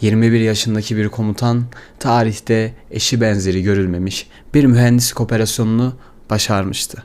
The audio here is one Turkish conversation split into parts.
21 yaşındaki bir komutan tarihte eşi benzeri görülmemiş bir mühendislik operasyonunu başarmıştı.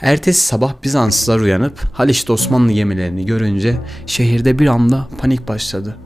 Ertesi sabah Bizanslılar uyanıp Haliç'te Osmanlı gemilerini görünce şehirde bir anda panik başladı.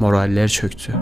Moraller çöktü.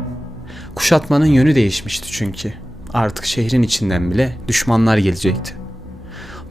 Kuşatmanın yönü değişmişti çünkü. Artık şehrin içinden bile düşmanlar gelecekti.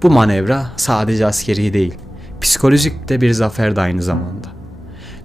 Bu manevra sadece askeri değil, psikolojik de bir zaferdi aynı zamanda.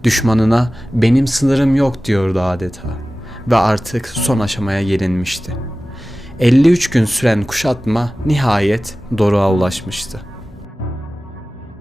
Düşmanına benim sınırım yok diyordu adeta ve artık son aşamaya gelinmişti. 53 gün süren kuşatma nihayet doruğa ulaşmıştı.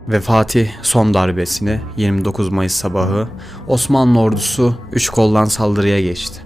Ve Fatih son darbesini 29 Mayıs sabahı Osmanlı ordusu üç koldan saldırıya geçti.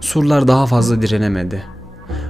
Surlar daha fazla direnemedi.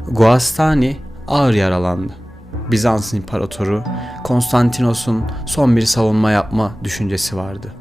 Guastani ağır yaralandı. Bizans İmparatoru Konstantinos'un son bir savunma yapma düşüncesi vardı.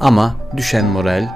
Ama düşen moral